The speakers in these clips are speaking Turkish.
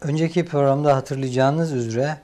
Önceki programda hatırlayacağınız üzere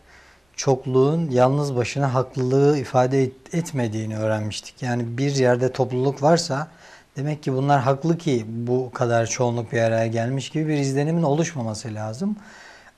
çokluğun yalnız başına haklılığı ifade et- etmediğini öğrenmiştik. Yani bir yerde topluluk varsa demek ki bunlar haklı ki bu kadar çoğunluk bir araya gelmiş gibi bir izlenimin oluşmaması lazım.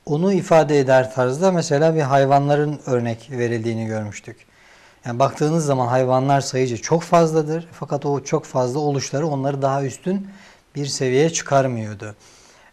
Onu ifade eder tarzda mesela bir hayvanların örnek verildiğini görmüştük. Yani baktığınız zaman hayvanlar sayıca çok fazladır fakat o çok fazla oluşları onları daha üstün bir seviyeye çıkarmıyordu.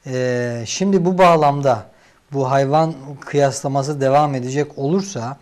Ee, şimdi bu bağlamda bu hayvan kıyaslaması devam edecek olursa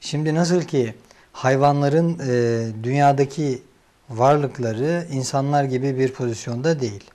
şimdi nasıl ki hayvanların e, dünyadaki varlıkları insanlar gibi bir pozisyonda değil.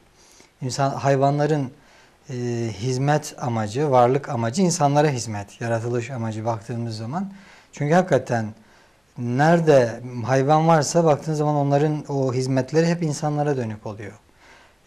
İnsan hayvanların e, hizmet amacı, varlık amacı insanlara hizmet, yaratılış amacı baktığımız zaman. Çünkü hakikaten nerede hayvan varsa baktığınız zaman onların o hizmetleri hep insanlara dönük oluyor.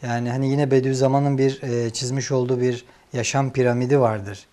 Yani hani yine Bediüzzaman'ın bir e, çizmiş olduğu bir yaşam piramidi vardır.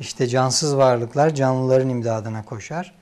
İşte cansız varlıklar canlıların imdadına koşar.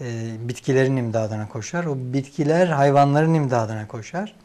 E, bitkilerin imdadına koşar. O bitkiler hayvanların imdadına koşar.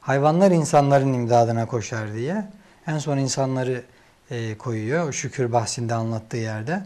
Hayvanlar insanların imdadına koşar diye. En son insanları e, koyuyor. O şükür bahsinde anlattığı yerde.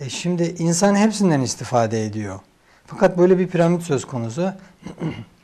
E, şimdi insan hepsinden istifade ediyor. Fakat böyle bir piramit söz konusu.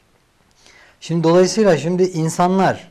şimdi dolayısıyla şimdi insanlar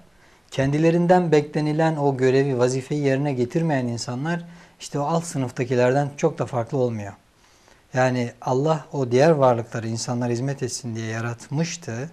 kendilerinden beklenilen o görevi, vazifeyi yerine getirmeyen insanlar işte o alt sınıftakilerden çok da farklı olmuyor. Yani Allah o diğer varlıkları insanlar hizmet etsin diye yaratmıştı.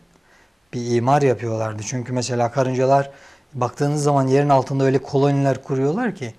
Bir imar yapıyorlardı. Çünkü mesela karıncalar baktığınız zaman yerin altında öyle koloniler kuruyorlar ki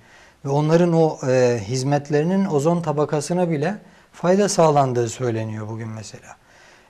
ve onların o e, hizmetlerinin ozon tabakasına bile fayda sağlandığı söyleniyor bugün mesela.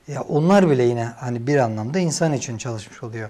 Ya onlar bile yine hani bir anlamda insan için çalışmış oluyor.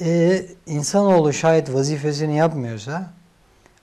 Ee, insanoğlu şayet vazifesini yapmıyorsa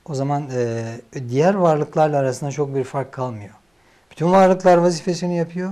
o zaman e, diğer varlıklarla arasında çok bir fark kalmıyor. Bütün varlıklar vazifesini yapıyor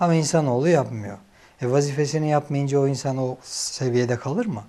ama insanoğlu yapmıyor. E, vazifesini yapmayınca o insan o seviyede kalır mı?